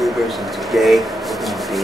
YouTubers and today we're going to be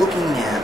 looking at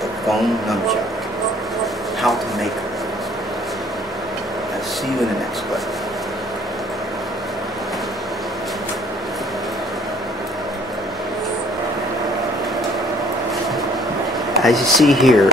the foam nunchuck. How to make them. I'll see you in the next clip. As you see here,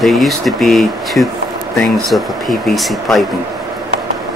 there used to be two things of a PVC piping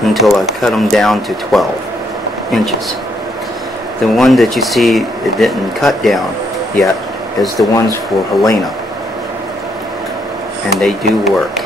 until I cut them down to 12 inches. The one that you see it didn't cut down yet is the ones for Helena and they do work.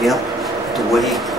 Yep, the way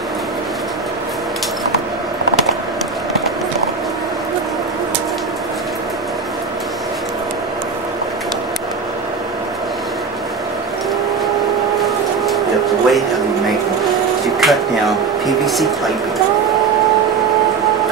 Yep, the way how you make them, you cut down PVC piping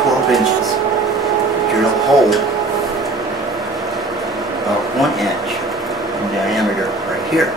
12 inches, drill a hole about one inch in diameter right here.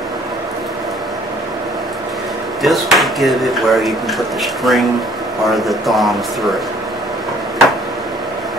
This will give it where you can put the string or the thong through.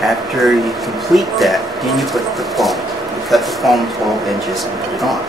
After you complete that, then you put the foam. You cut the foam 12 inches and put it on.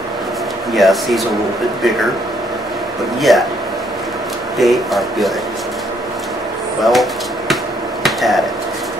Yes, these are a little bit bigger, but yet they are good. Well padded.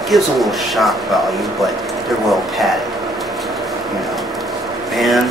Gives a little shock value, but they're well padded. You know. And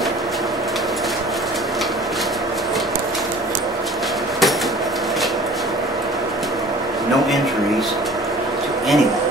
no injuries to anyone.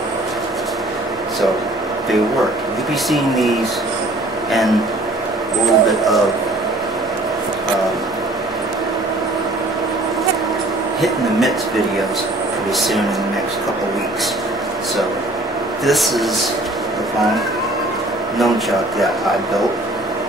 So they work. You'll be seeing these and a little bit of um, hitting the mitts videos pretty soon in the next couple weeks. So this is the foam nunchuck that I built.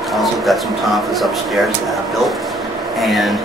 I also got some tonfas upstairs that I built. And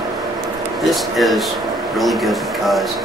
this is really good because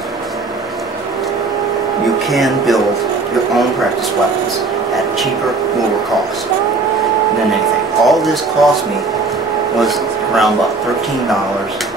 you can build your own practice weapons at cheaper, lower cost than anything. All this cost me was around about $13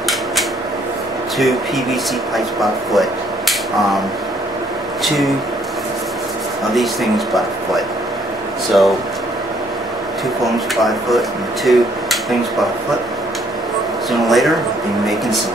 two PVC pipes by foot, um, two of these things by foot. So two foams by foot and two things by foot. Sooner or later, I'll be making some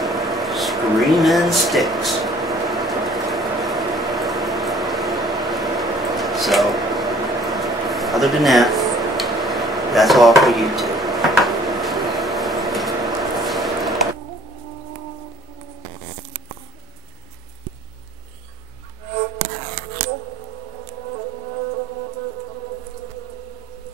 escrima sticks. So, other than that, that's all for YouTube.